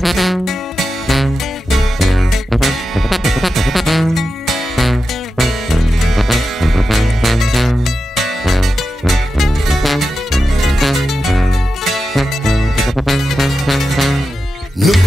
Nunca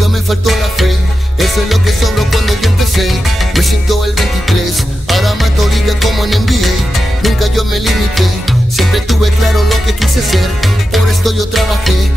me faltó la fe, eso es lo que sobró cuando yo empecé. Me siento el 23, ahora mato liga como en NBA. Nunca yo me limité, siempre tuve claro lo que quise ser. Por esto yo trabajé,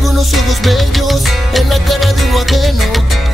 Ve unos ojos bellos en la cara de uno ajeno.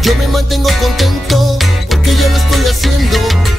Yo me mantengo contento, porque yo lo estoy haciendo.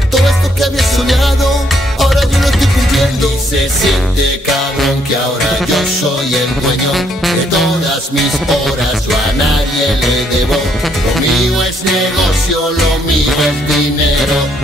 Todo esto que había soñado, ahora yo lo estoy cumpliendo. Y se siente cabrón que ahora yo soy el dueño de todas mis horas. Yo a nadie le debo. Lo mío es negocio, lo mío es dinero.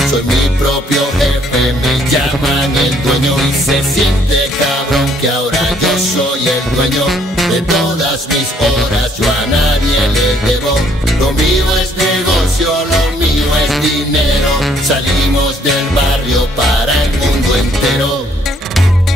Soy mi propio jefe, me llaman el dueño. Y se siente cabrón que ahora yo soy el dueño de todas mis horas. Yo a nadie le debo. Lo mío es negocio, lo mío es dinero. Salimos del barrio para el mundo entero.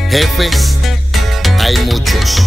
Jefes, hay muchos.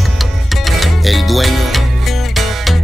El dueño,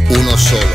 uno solo.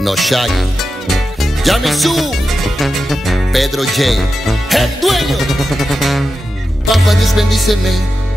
No Shaggy. Yamisu. Pedro J. El dueño. Papá Dios bendíceme.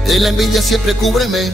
De la envidia siempre cúbreme.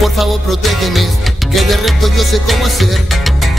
Por favor, protégeme. Que de resto yo sé cómo hacer.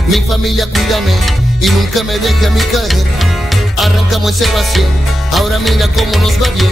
Mi familia cuídame. Y nunca me deje a mí caer. Arrancamos en Sebastián. Ahora mira cómo nos va bien.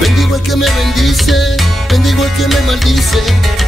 Bendigo al que me bendice, bendigo al que me maldice.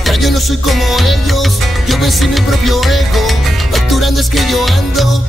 Ya yo no soy como ellos, yo vencí mi propio ego. Facturando es que yo ando,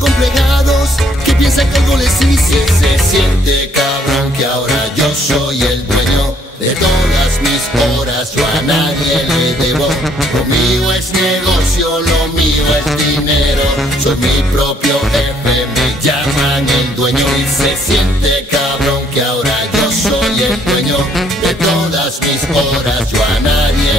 acomplejados que piensan que algo les hice. Se siente cabrón que ahora yo soy el dueño de todas mis horas. Yo a nadie le debo. Lo mío es negocio, lo mío es dinero. Soy mi propio jefe, me llaman el dueño. Y se siente cabrón que ahora yo soy el dueño de todas mis horas. Yo a nadie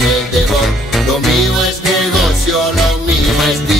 le debo. Lo mío es negocio, lo mío es dinero.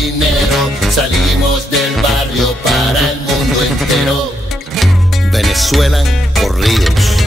Venezuelan corridos.